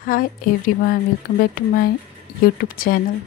Hi everyone welcome back to my YouTube channel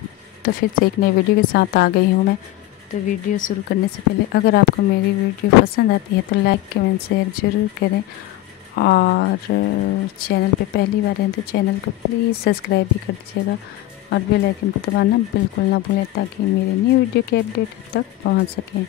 तो फिर से एक नई वीडियो के साथ आ गई हूँ मैं। तो वीडियो शुरू करने से पहले अगर आपको मेरी वीडियो पसंद आती है तो लाइक कमेंट शेयर ज़रूर करें। और चैनल पे पहली बार हैं तो चैनल को प्लीज़ सब्सक्राइब भी कर दीजिएगा। और बेल आइकन को दबाना बिल्कुल ना भूलें ताकि मेरे न्यू वीडियो के अपडेट तक पहुँच सकें।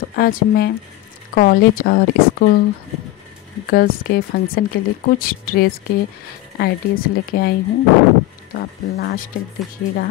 तो आज मैं कॉलेज और स्कूल गर्ल्स के फ़ंक्शन के लिए कुछ ड्रेस के आइडियाज़ लेके आई हूँ। तो आप लास्ट तक देखिएगा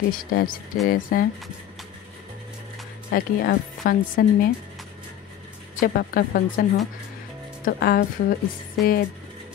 किस टाइप से ड्रेस हैं। ताकि आप फ़ंक्शन में, जब आपका फ़ंक्शन हो तो आप इससे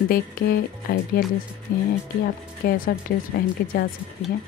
देख के आइडिया ले सकते हैं कि आप कैसा ड्रेस पहन के जा सकती हैं।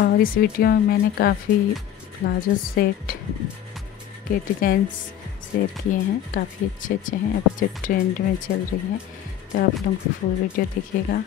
और इस वीडियो में मैंने काफ़ी प्लाजो सेट के डिज़ाइंस शेयर किए हैं। काफ़ी अच्छे अच्छे हैं। अभी जो ट्रेंड में चल रही हैं। तो आप लोग फुल वीडियो देखिएगा।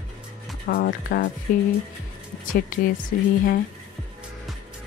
और काफ़ी अच्छे ड्रेस भी हैं।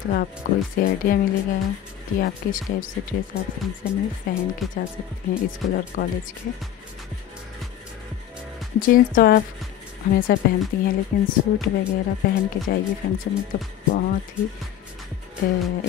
तो आपको इससे आइडिया मिलेगा कि आप किस टाइप से ड्रेस आप फ़ंक्शन में पहन के जा सकते हैं स्कूल और कॉलेज के। जीन्स तो आप हमेशा पहनती हैं, लेकिन सूट वगैरह पहन के जाइए फ़ंक्शन में तो बहुत ही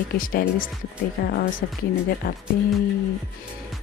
एक स्टाइलिश लुक देगा और सबकी नज़र आप पे ही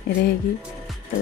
रहेगी। तो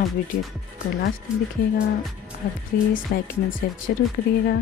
आप वीडियो को लास्ट तक दिखेगा और प्लीज़ लाइक कमेंट शेयर ज़रूर करिएगा।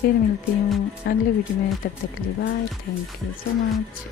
फिर मिलती हूँ अगले वीडियो में, तब तक के लिए bye thank you so much